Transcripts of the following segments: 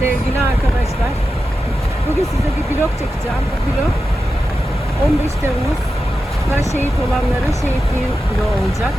Sevgili arkadaşlar, bugün size bir vlog çekeceğim. Bu vlog 15 Temmuz'da şehit olanların şehitliği vlogu olacak.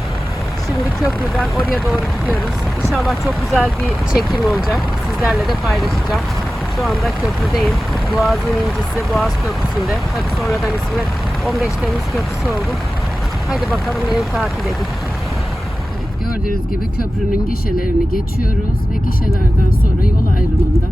Şimdi köprüden oraya doğru gidiyoruz. İnşallah çok güzel bir çekim olacak. Sizlerle de paylaşacağım. Şu anda köprüdeyim. Boğaz'ın incisi, Boğaz Köprüsü'nde. Tabii sonradan ismi 15 Temmuz Köprüsü oldu. Hadi bakalım beni takip edin. Gördüğünüz gibi köprünün gişelerini geçiyoruz ve gişelerden sonra yol ayrımında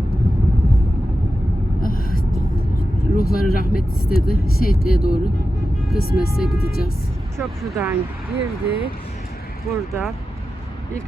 ah, ruhları rahmet istedi. Şehitliğe doğru kısmetse gideceğiz. Köprüden girdik. Burada ilk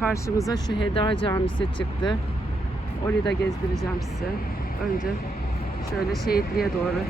karşımıza şu Heda Camisi çıktı. Orayı da gezdireceğim size. Önce şöyle şehitliğe doğru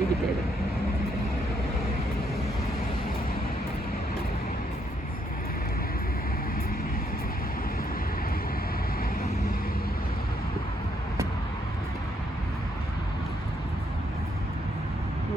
bir gidelim.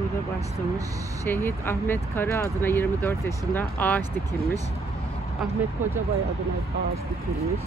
Burada başlamış. Şehit Ahmet Karı adına 24 yaşında ağaç dikilmiş. Ahmet Kocabay adına ağaç dikilmiş.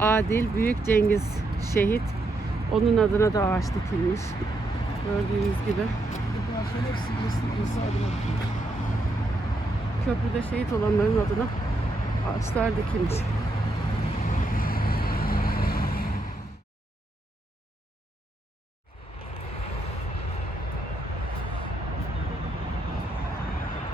Adil Büyük Cengiz şehit. Onun adına da ağaç dikilmiş. Gördüğünüz gibi. Köprüde şehit olanların adına ağaçlar dikilmiş.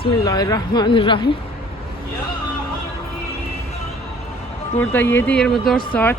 Bismillahirrahmanirrahim. Burada 7-24 saat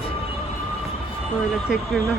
böyle tekbirler,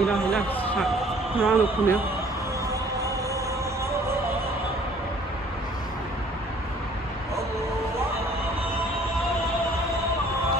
ilahiler, Kur'an okunuyor.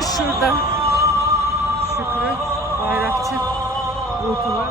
Şurada Şükrü Bayrakçı ruhu var.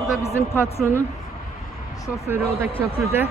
Bu da bizim patronun şoförü, o da köprüde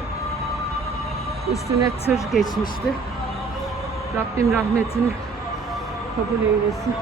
üstüne tır geçmişti. Rabbim rahmetini kabul eylesin.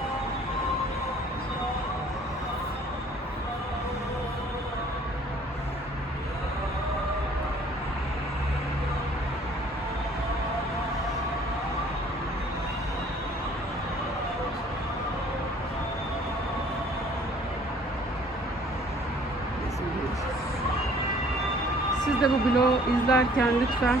Siz de bu blogu izlerken lütfen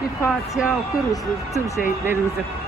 bir Fatiha okur musunuz tüm şehitlerimize?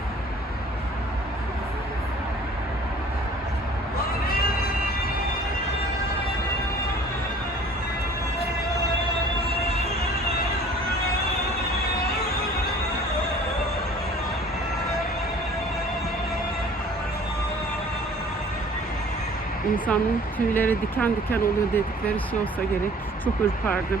İnsanın tüyleri diken diken oluyor dedikleri şey olsa gerek. Çok ürperdim.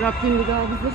Rabbim bir daha bizi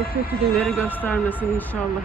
o kötü günleri göstermesin inşallah.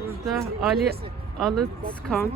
Burada Ali Alıtkan,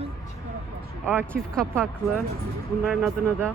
Akif Kapaklı, bunların adına da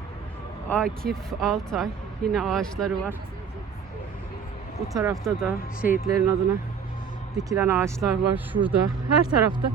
Akif Altay, yine ağaçları var. Bu tarafta da şehitlerin adına dikilen ağaçlar var şurada. Her tarafta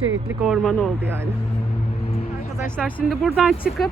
şehitlik ormanı oldu yani. Arkadaşlar şimdi buradan çıkıp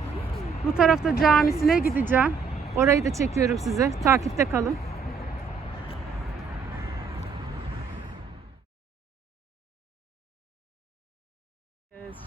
bu tarafta camisine gideceğim. Orayı da çekiyorum size. Takipte kalın.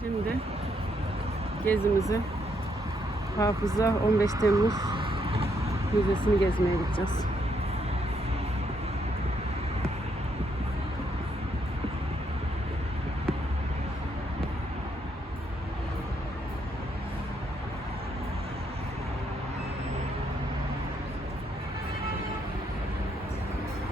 Şimdi gezimizi Hafıza 15 Temmuz Müzesi'ni gezmeye gideceğiz.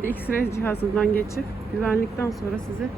Şimdi X-ray cihazından geçip güvenlikten sonra size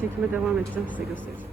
çekime devam edeceğim. Size göstereceğim.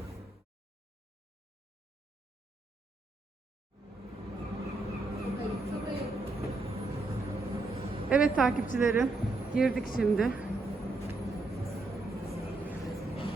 Evet takipçilerim girdik şimdi.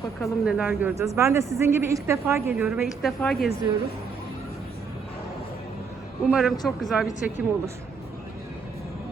Bakalım neler göreceğiz. Ben de sizin gibi ilk defa geliyorum ve ilk defa geziyorum. Umarım çok güzel bir çekim olur.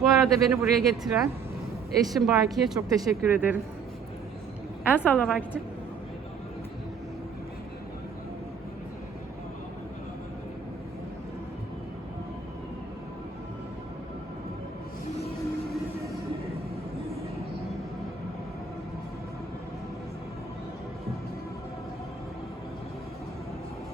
Bu arada beni buraya getiren eşim Baki'ye çok teşekkür ederim. El salla Baki'cim.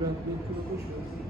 Bülent Bey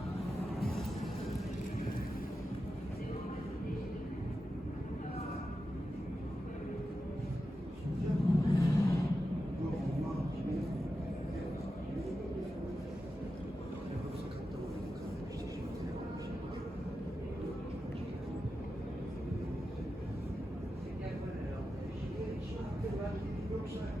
Amen.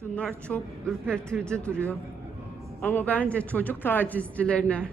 Şunlar çok ürpertici duruyor. Ama bence çocuk tacizcilerine,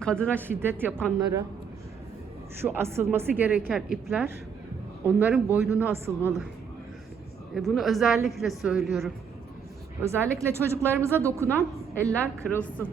kadına şiddet yapanlara şu asılması gereken ipler onların boynuna asılmalı. E bunu özellikle söylüyorum. Özellikle çocuklarımıza dokunan eller kırılsın.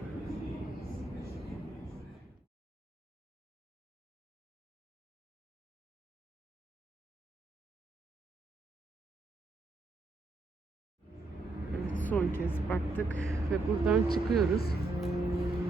Son kez baktık ve buradan çıkıyoruz.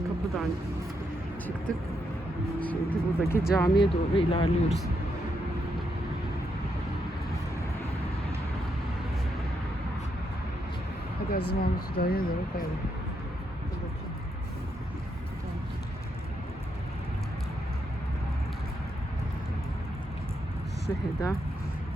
Kapıdan çıktık. Şimdi buradaki camiye doğru ilerliyoruz. Hadi Aziz Mahmut Hüdayi'ye doğru kayalım. Şeheda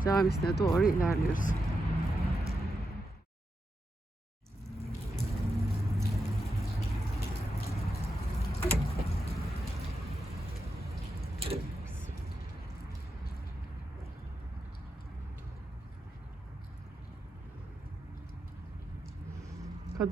Camisi'ne doğru ilerliyoruz.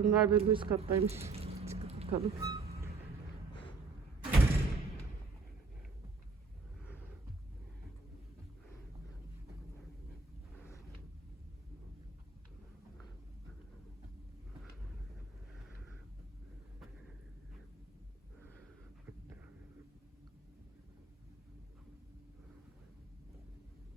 Kadınlar bölümü üst kattaymış. Çıkıp bakalım.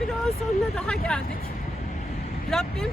Bir bloğun sonuna daha geldik. Rabbim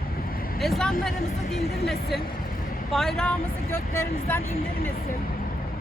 ezanlarımızı dindirmesin. Bayrağımızı göklerimizden indirmesin.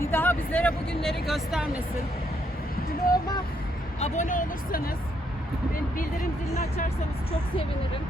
Bir daha bizlere bu günleri göstermesin. Bloğuma abone olursanız bildirim zilini açarsanız çok sevinirim.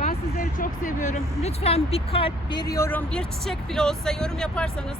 Ben sizleri çok seviyorum. Lütfen bir kalp, bir yorum, bir çiçek bile olsa yorum yaparsanız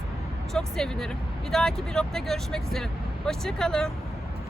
çok sevinirim. Bir dahaki blogda görüşmek üzere. Hoşçakalın.